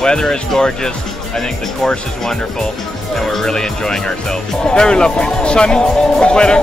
weather is gorgeous. I think the course is wonderful, and we're really enjoying ourselves. Very lovely. Sunny, good weather,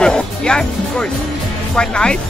good. Yeah, of course. Quite nice.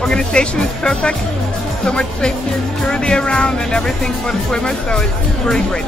Organization is perfect. So much safety and security around and everything for the swimmers, so it's pretty great.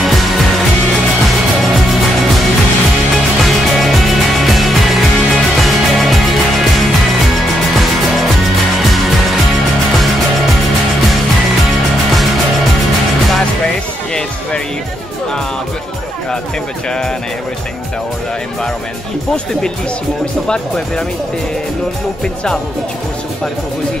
Yeah, it's very uh, good uh, temperature and everything, all the environment. Il posto è bellissimo, questo parco è veramente, non, non pensavo che ci fosse un parco così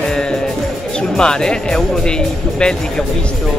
eh, sul mare, è uno dei più belli che ho visto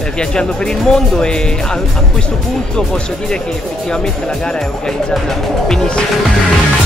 eh, viaggiando per il mondo e a, a questo punto posso dire che effettivamente la gara è organizzata benissimo.